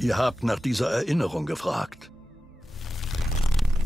Ihr habt nach dieser Erinnerung gefragt.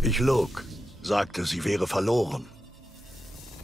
Ich log, sagte, sie wäre verloren.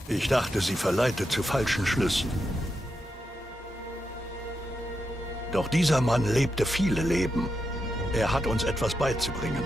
Ich dachte, sie verleite zu falschen Schlüssen. Doch dieser Mann lebte viele Leben. Er hat uns etwas beizubringen.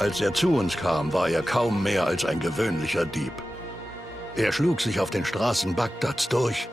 Als er zu uns kam, war er kaum mehr als ein gewöhnlicher Dieb. Er schlug sich auf den Straßen Bagdads durch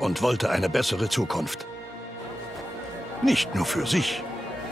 und wollte eine bessere Zukunft. Nicht nur für sich,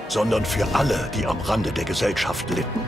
sondern für alle, die am Rande der Gesellschaft litten.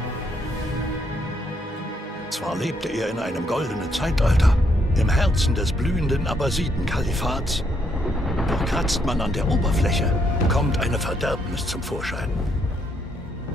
Zwar lebte er in einem goldenen Zeitalter, im Herzen des blühenden Abbasiden-Kalifats, doch kratzt man an der Oberfläche, kommt eine Verderbnis zum Vorschein.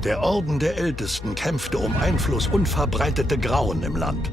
Der Orden der Ältesten kämpfte um Einfluss und verbreitete Grauen im Land.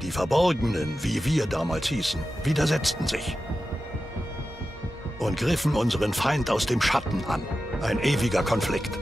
Die Verborgenen, wie wir damals hießen, widersetzten sich und griffen unseren Feind aus dem Schatten an. Ein ewiger Konflikt.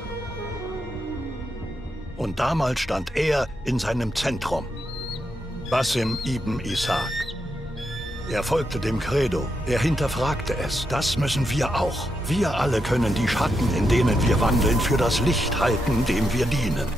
Und damals stand er in seinem Zentrum. Basim ibn Ishaq. Er folgte dem Credo. Er hinterfragte es. Das müssen wir auch. Wir alle können die Schatten, in denen wir wandeln, für das Licht halten, dem wir dienen.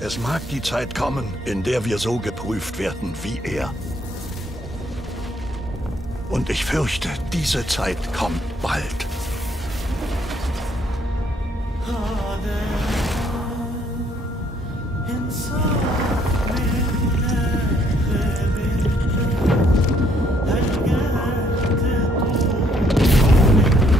Es mag die Zeit kommen, in der wir so geprüft werden wie er. Und ich fürchte, diese Zeit kommt bald.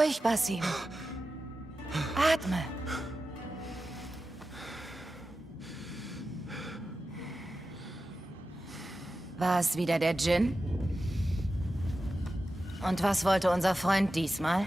Ruhig, Basim. Atme. War es wieder der Djinn? Und was wollte unser Freund diesmal?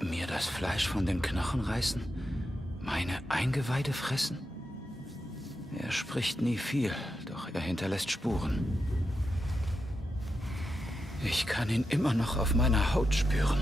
Mir das Fleisch von den Knochen reißen? Meine Eingeweide fressen? Er spricht nie viel, doch er hinterlässt Spuren. Ich kann ihn immer noch auf meiner Haut spüren.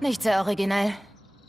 Nicht sehr originell.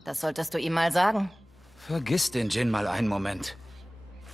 Das solltest du ihm mal sagen. Vergiss den Djinn mal einen Moment.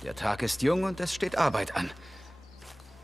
Der Tag ist jung und es steht Arbeit an.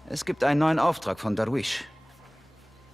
Es gibt einen neuen Auftrag von Darwish.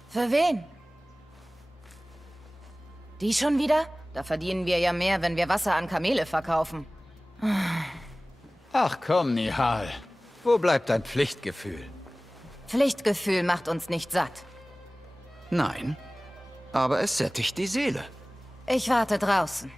Für wen? Die schon wieder? Da verdienen wir ja mehr, wenn wir Wasser an Kamele verkaufen. Ach komm, Nihal. Wo bleibt dein Pflichtgefühl? Pflichtgefühl macht uns nicht satt. Nein, aber es sättigt die Seele. Ich warte draußen.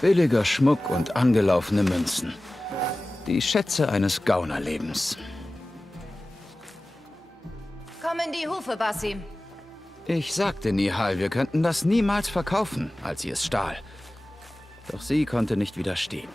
Billiger Schmuck und angelaufene Münzen. Die Schätze eines Gaunerlebens. Komm in die Hufe, Basim. Ich sagte Nihal, wir könnten das niemals verkaufen, als sie es stahl. Doch sie konnte nicht widerstehen.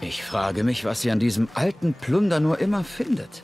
Ich frage mich, was sie an diesem alten Plunder nur immer findet.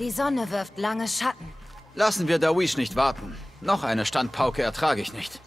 Die Sonne wirft lange Schatten. Lassen wir Dawish nicht warten. Noch eine Standpauke ertrage ich nicht.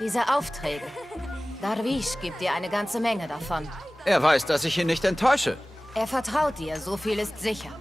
Diese Aufträge. Darwish gibt dir eine ganze Menge davon. Er weiß, dass ich ihn nicht enttäusche. Er vertraut dir, so viel ist sicher.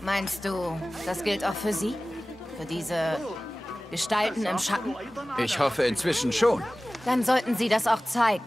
Meinst du, das gilt auch für sie? Für diese Gestalten im Schatten? Ich hoffe inzwischen schon. Dann sollten sie das auch zeigen.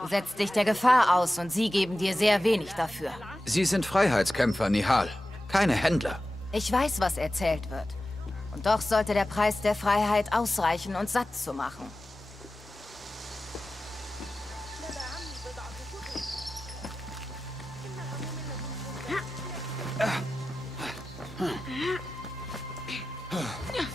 Du setzt dich der Gefahr aus und sie geben dir sehr wenig dafür. Sie sind Freiheitskämpfer, Nihal. Keine Händler. Ich weiß, was erzählt wird. Und doch sollte der Preis der Freiheit ausreichen, uns satt zu machen.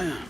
Uh.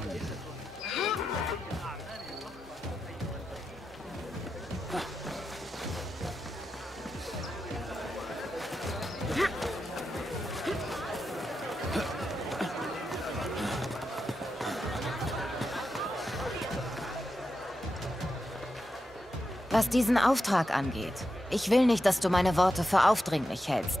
Was diesen Auftrag angeht, ich will nicht, dass du meine Worte für aufdringlich hältst.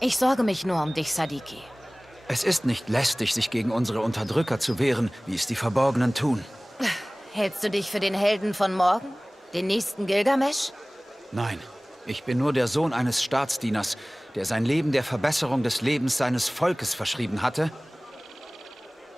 Ich sorge mich nur um dich, Sadiki. Es ist nicht lästig, sich gegen unsere Unterdrücker zu wehren, wie es die Verborgenen tun. Hältst du dich für den Helden von morgen? Den nächsten Gilgamesch? Nein, ich bin nur der Sohn eines Staatsdieners, der sein Leben der Verbesserung des Lebens seines Volkes verschrieben hatte,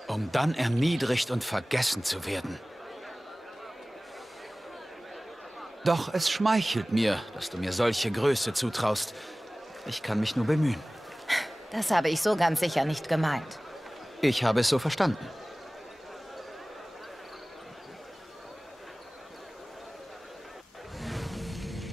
um dann erniedrigt und vergessen zu werden. Doch es schmeichelt mir, dass du mir solche Größe zutraust. Ich kann mich nur bemühen. Das habe ich so ganz sicher nicht gemeint. Ich habe es so verstanden.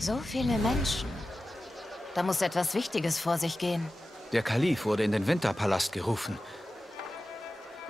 So viele Menschen. Da muss etwas Wichtiges vor sich gehen. Der Kalif wurde in den Winterpalast gerufen.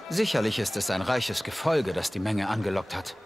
Sicherlich ist es ein reiches Gefolge, das die Menge angelockt hat.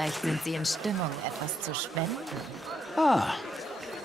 Vielleicht sind Sie in Stimmung, etwas zu spenden. Ah,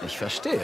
ich verstehe.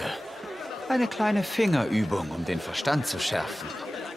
Eine kleine Fingerübung, um den Verstand zu schärfen.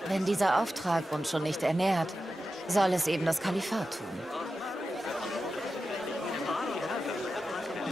Wenn dieser Auftrag uns schon nicht ernährt, soll es eben das Kalifat tun.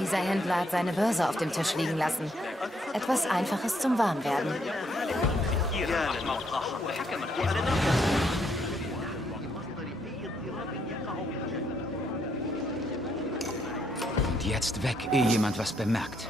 Dieser Händler hat seine Börse auf dem Tisch liegen lassen. Etwas Einfaches zum Warmwerden. Und jetzt weg, ehe jemand was bemerkt.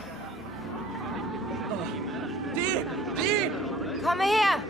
Komme her!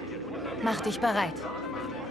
Mach dich bereit.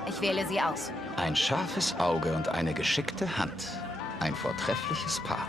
Ich wähle sie aus. Ein scharfes Auge und eine geschickte Hand. Ein vortreffliches Paar.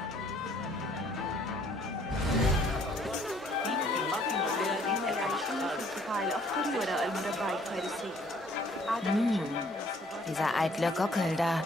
Dieser eitle Gockel da.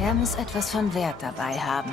Er muss etwas von Wert dabei haben.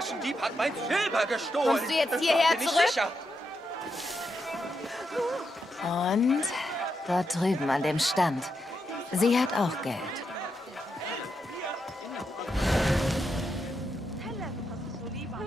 Taschendieb hat mein Silber gestohlen. Kommst du jetzt hierher zurück? Sicher. Und dort drüben an dem Stand. Sie hat auch Geld.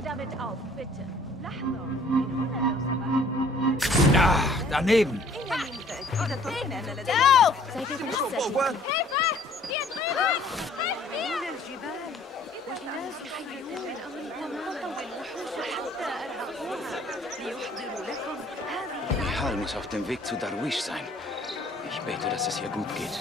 damit auf, bitte. Na, daneben. Auf! Seid ihr Hilfe! Hier drüben! Hilfe! mir! Nihal muss auf dem Weg zu Darwish sein. Ich bete, dass es ihr gut geht.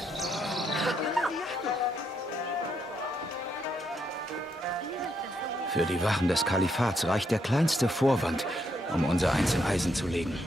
Für die Wachen des Kalifats reicht der kleinste Vorwand, um unser Eins in Eisen zu legen.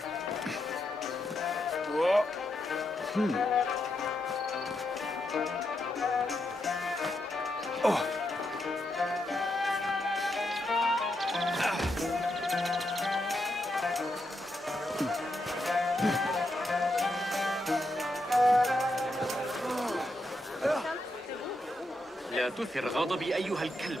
تثر غضبي أيها الكلب.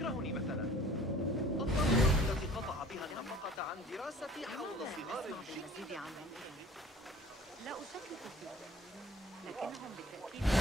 يكرهني مثلا. الطريقة التي قطع بها النفقة عن دراستي حول صغار الجن المزيد عن ذلك لا أشكك فيه لكنهم بالتأكيد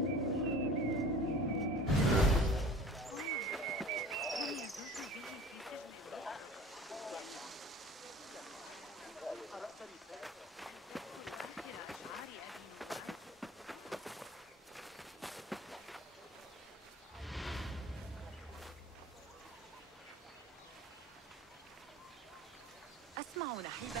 يسمعون حلبا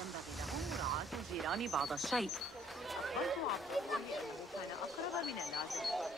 ينبغي لهم مراعاة الجيران بعض الشيء. أقرب من العزل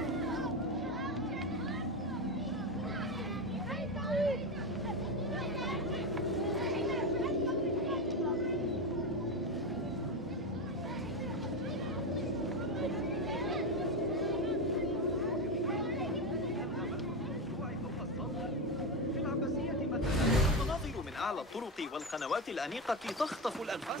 أعلى الطرق والقنوات الأنيقة تخطف الأنفاس.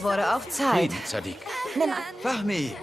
Es wurde auch Zeit. Frieden, Sadiq. Nimm Fahmi!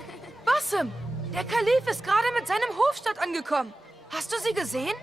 Bassem, der Kalif ist gerade mit seinem Hofstadt angekommen. Hast du sie gesehen?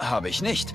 Habe ich nicht.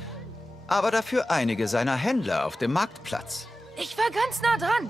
Aber dafür einige seiner Händler auf dem Marktplatz. Ich war ganz nah dran.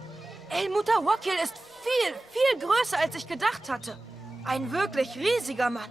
El Mutawakil ist viel, viel größer, als ich gedacht hatte. Ein wirklich riesiger Mann.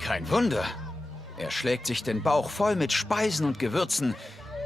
Kein Wunder. Er schlägt sich den Bauch voll mit Speisen und Gewürzen,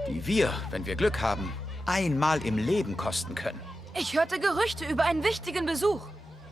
die wir, wenn wir Glück haben, einmal im Leben kosten können. Ich hörte Gerüchte über einen wichtigen Besuch.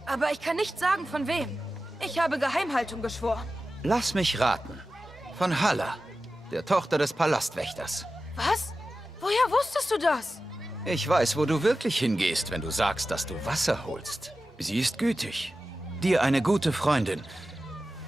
Aber ich kann nicht sagen, von wem. Ich habe Geheimhaltung geschworen. Lass mich raten. Von Halla, der Tochter des Palastwächters. Was? Woher wusstest du das? Ich weiß, wo du wirklich hingehst, wenn du sagst, dass du Wasser holst. Sie ist gütig. Dir eine gute Freundin.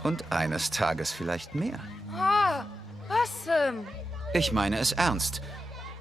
Und eines Tages vielleicht mehr. Ah, Bassem. Ich meine es ernst.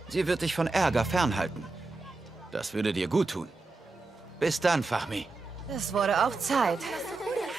Sie wird dich von Ärger fernhalten. Das würde dir gut tun. Bis dann, Fahmi. Es wurde auch Zeit.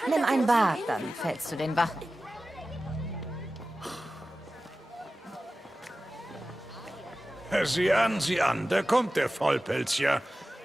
Nimm ein Bad, dann fällst du den Wachen. Sieh an, sieh an, da kommt der Vollpelz ja.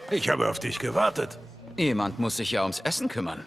Ich habe auf dich gewartet. Jemand muss sich ja ums Essen kümmern.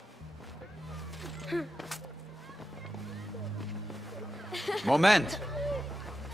Moment.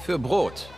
Für Brot.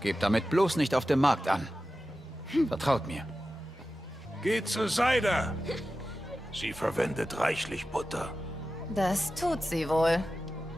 Gebt damit bloß nicht auf dem Markt an. Vertraut mir. Geh zu Seida. Sie verwendet reichlich Butter. Das tut sie wohl.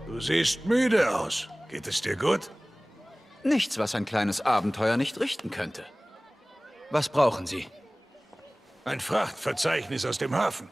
Du siehst müde aus. Geht es dir gut? Nichts, was ein kleines Abenteuer nicht richten könnte. Was brauchen Sie? Ein Frachtverzeichnis aus dem Hafen.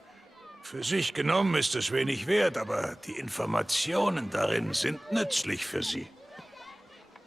Für sich genommen ist es wenig wert, aber die Informationen darin sind nützlich für Sie.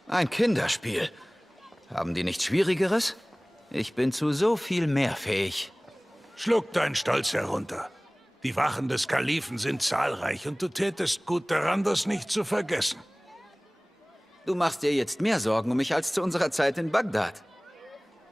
Ein Kinderspiel. Haben die nichts Schwierigeres? Ich bin zu so viel mehr fähig. Schluck deinen Stolz herunter. Die Wachen des Kalifen sind zahlreich und du tätest gut daran, das nicht zu vergessen. Du machst dir jetzt mehr Sorgen um mich als zu unserer Zeit in Bagdad.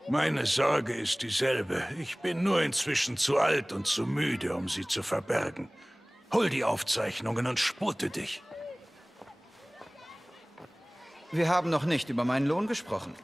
Meine Sorge ist dieselbe. Ich bin nur inzwischen zu alt und zu müde, um sie zu verbergen. Hol die Aufzeichnungen und spute dich. Wir haben noch nicht über meinen Lohn gesprochen.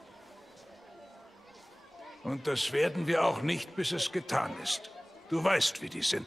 Und das werden wir auch nicht, bis es getan ist. Du weißt, wie die sind.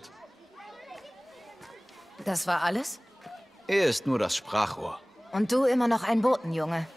Das war alles? Er ist nur das Sprachrohr. Und du immer noch ein Botenjunge.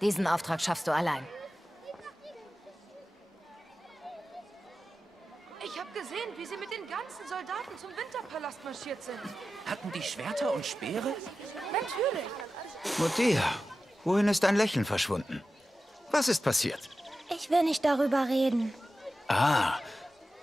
Diesen Auftrag schaffst du allein. Ich habe gesehen, wie sie mit den ganzen Soldaten zum Winterpalast marschiert sind. Hatten die Schwerter und Speere? Natürlich. Mutia, wohin ist dein Lächeln verschwunden? Was ist passiert? Ich will nicht darüber reden. Ah,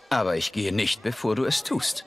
aber ich gehe nicht, bevor du es tust.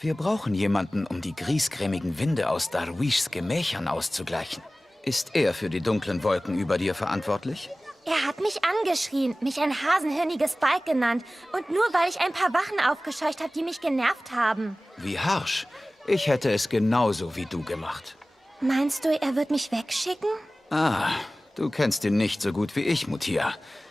Wir brauchen jemanden, um die griesgrämigen Winde aus Darwishs Gemächern auszugleichen. Ist er für die dunklen Wolken über dir verantwortlich? Er hat mich angeschrien, mich ein hasenhirniges Balk genannt. Und nur weil ich ein paar Wachen aufgescheucht habe, die mich genervt haben. Wie harsch. Ich hätte es genauso wie du gemacht. Meinst du, er wird mich wegschicken? Ah, du kennst ihn nicht so gut wie ich, Mutia.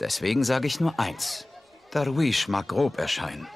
Deswegen sage ich nur eins. Darwish mag grob erscheinen,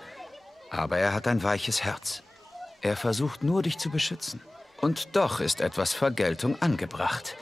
aber er hat ein weiches Herz. Er versucht nur, dich zu beschützen. Und doch ist etwas Vergeltung angebracht.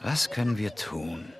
Was können wir tun?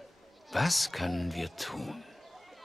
Was können wir tun?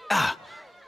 Ah,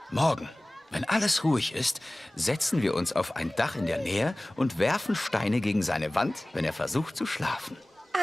morgen, wenn alles ruhig ist, setzen wir uns auf ein Dach in der Nähe und werfen Steine gegen seine Wand, wenn er versucht zu schlafen.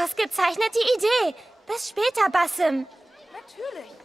Ausgezeichnete Idee. Bis später, Bassem. Natürlich.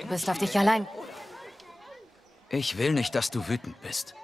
Du bist auf dich allein. Ich will nicht, dass du wütend bist.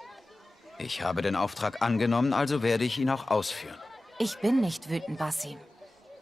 Ich habe den Auftrag angenommen, also werde ich ihn auch ausführen. Ich bin nicht wütend, Basim.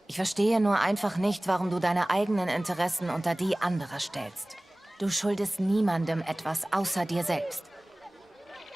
Ich verstehe nur einfach nicht, warum du deine eigenen Interessen unter die anderer stellst. Du schuldest niemandem etwas außer dir selbst.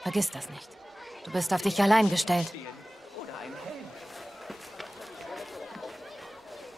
Vergiss das nicht. Du bist auf dich allein gestellt.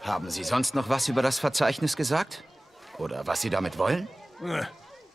Haben Sie sonst noch was über das Verzeichnis gesagt? Oder was Sie damit wollen? Äh,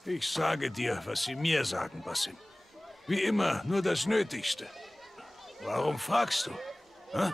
Ich sage dir, was sie mir sagen, Basim. Wie immer, nur das Nötigste. Warum fragst du? Hä?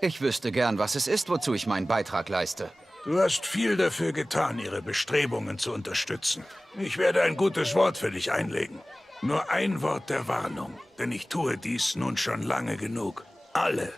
Ich wüsste gern, was es ist, wozu ich meinen Beitrag leiste. Du hast viel dafür getan, ihre Bestrebungen zu unterstützen. Ich werde ein gutes Wort für dich einlegen. Nur ein Wort der Warnung, denn ich tue dies nun schon lange genug. Alle,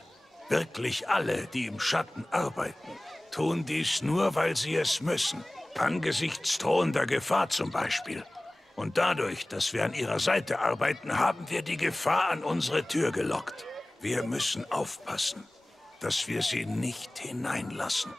wirklich alle, die im Schatten arbeiten, tun dies nur, weil sie es müssen. Angesichts drohender Gefahr zum Beispiel. Und dadurch, dass wir an ihrer Seite arbeiten, haben wir die Gefahr an unsere Tür gelockt. Wir müssen aufpassen, dass wir sie nicht hineinlassen.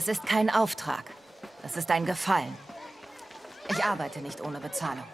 Das ist kein Auftrag. Das ist ein Gefallen. Ich arbeite nicht ohne Bezahlung.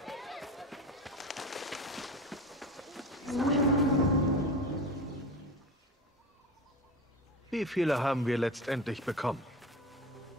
Wie viele haben wir letztendlich bekommen?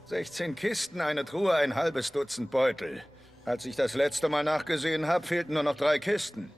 16 Kisten, eine Truhe, ein halbes Dutzend Beutel. Als ich das letzte Mal nachgesehen habe, fehlten nur noch drei Kisten.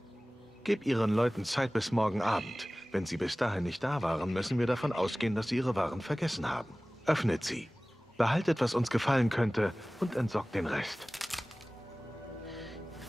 Gib Ihren Leuten Zeit bis morgen Abend. Wenn sie bis dahin nicht da waren, müssen wir davon ausgehen, dass sie ihre Waren vergessen haben. Öffnet sie. Behaltet, was uns gefallen könnte, und entsorgt den Rest.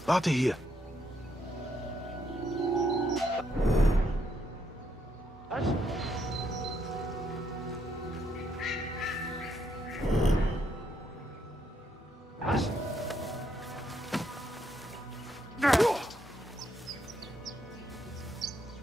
Warte hier. Was? Was?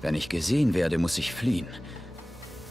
Wenn ich gesehen werde, muss ich fliehen.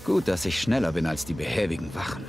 Gut, dass ich schneller bin als die behäbigen Wachen.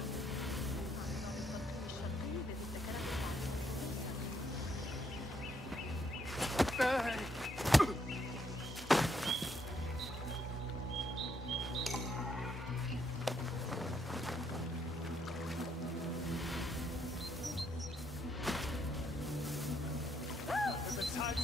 als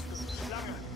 Schlange.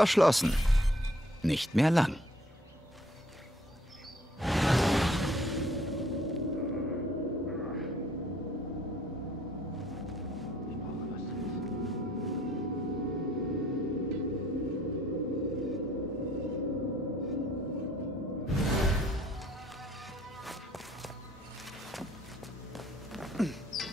Verschlossen. Nicht mehr lang.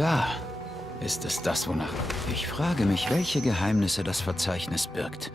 Da ist es das, wonach... Ich frage mich, welche Geheimnisse das Verzeichnis birgt.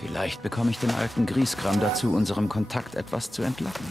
Vielleicht bekomme ich den alten Grieskram dazu, unserem Kontakt etwas zu entlocken.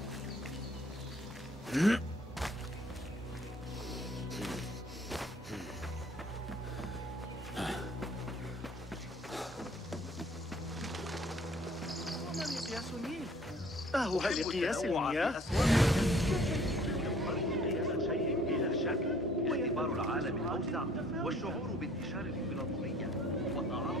الأوسع والشعور بانتشار الإمبراطورية وتعرض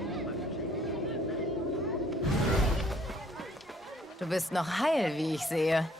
Du bist noch heil, wie ich sehe.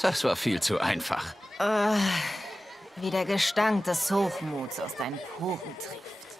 Das war viel zu einfach. Äh, wie der Gestank des Hochmuts aus deinen Poren trieft.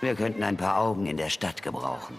Wir könnten ein paar Augen in der Stadt gebrauchen.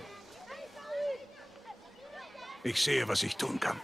Ich sehe, was ich tun kann.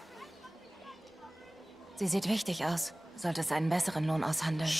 Sie sieht wichtig aus. Solltest einen besseren Lohn aushandeln.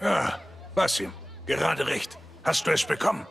Ja, Basim, gerade recht. Hast du es bekommen?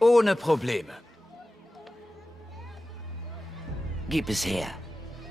Ohne Probleme. Gib es her.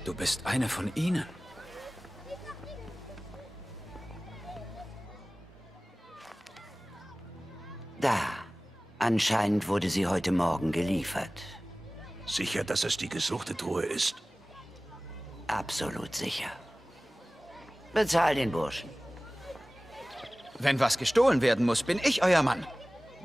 Du bist eine von ihnen. Da. Anscheinend wurde sie heute Morgen geliefert. Sicher, dass es die gesuchte Truhe ist? Absolut sicher. Bezahl den Burschen. Wenn was gestohlen werden muss, bin ich euer Mann.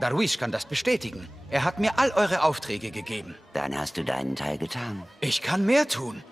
Darwish kann das bestätigen. Er hat mir all eure Aufträge gegeben. Dann hast du deinen Teil getan. Ich kann mehr tun.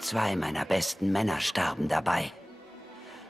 Zwei meiner besten Männer starben dabei.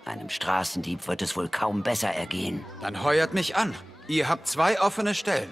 Einem Straßendieb wird es wohl kaum besser ergehen. Dann heuert mich an. Ihr habt zwei offene Stellen.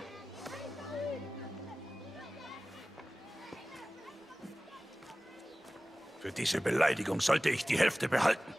Für diese Beleidigung sollte ich die Hälfte behalten.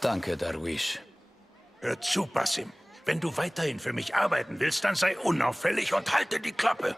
Danke, Darwish. Hör zu, Basim. Wenn du weiterhin für mich arbeiten willst, dann sei unauffällig und halte die Klappe.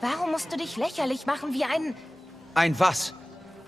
Warum musst du dich lächerlich machen wie ein... Ein was?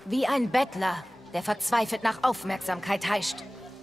wie ein Bettler, der verzweifelt nach Aufmerksamkeit heischt?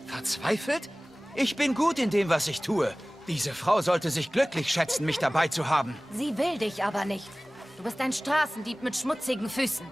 Verzweifelt? Ich bin gut in dem, was ich tue. Diese Frau sollte sich glücklich schätzen, mich dabei zu haben. Sie will dich aber nicht. Du bist ein Straßendieb mit schmutzigen Füßen.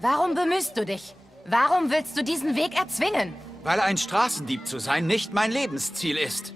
Warum bemühst du dich? Warum willst du diesen Weg erzwingen? Weil ein Straßendieb zu sein nicht mein Lebensziel ist.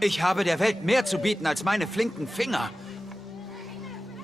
Ich habe der Welt mehr zu bieten als meine flinken Finger.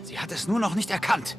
Sie hat es nur noch nicht erkannt.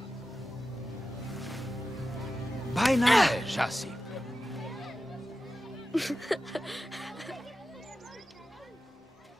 Beinahe, Chassis.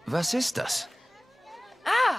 Was ist das? Ah,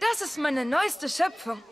das ist meine neueste Schöpfung.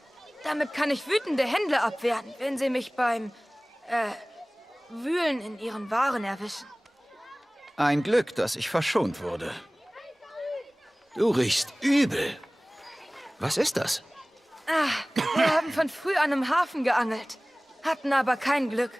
Damit kann ich wütende Händler abwehren, wenn sie mich beim, äh, Wühlen in ihren Waren erwischen. Ein Glück, dass ich verschont wurde. Du riechst übel. Was ist das? Ah, wir haben von früh an im Hafen geangelt, hatten aber kein Glück.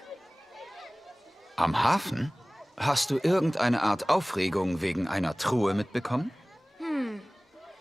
Am Hafen? Hast du irgendeine Art Aufregung wegen einer Truhe mitbekommen? Hm.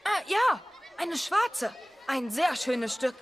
Ah, ja, eine schwarze. Ein sehr schönes Stück.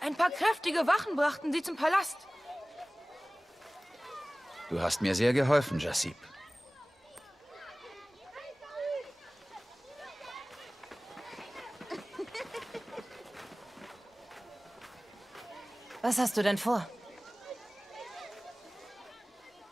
Ein paar kräftige Wachen brachten sie zum Palast. Du hast mir sehr geholfen, Jassib. Was hast du denn vor?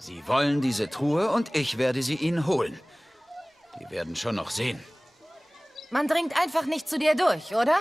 Sie wollen diese Truhe und ich werde sie ihnen holen. Die werden schon noch sehen. Man dringt einfach nicht zu dir durch, oder?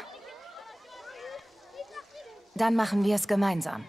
Dann machen wir es gemeinsam.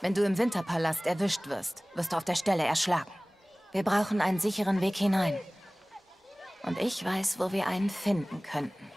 Wenn du im Winterpalast erwischt wirst, wirst du auf der Stelle erschlagen. Wir brauchen einen sicheren Weg hinein. Und ich weiß, wo wir einen finden könnten.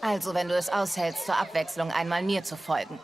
Also, wenn du es aushältst, zur Abwechslung einmal mir zu folgen.